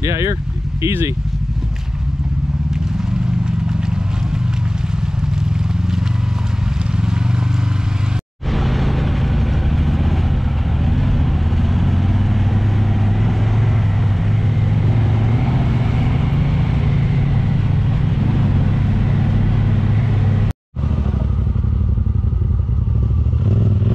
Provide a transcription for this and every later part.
Yeah, you're easy.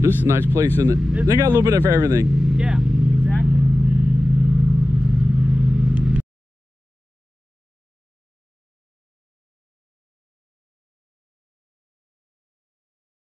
This is a nice place, isn't it? They got a little bit of everything. Yeah.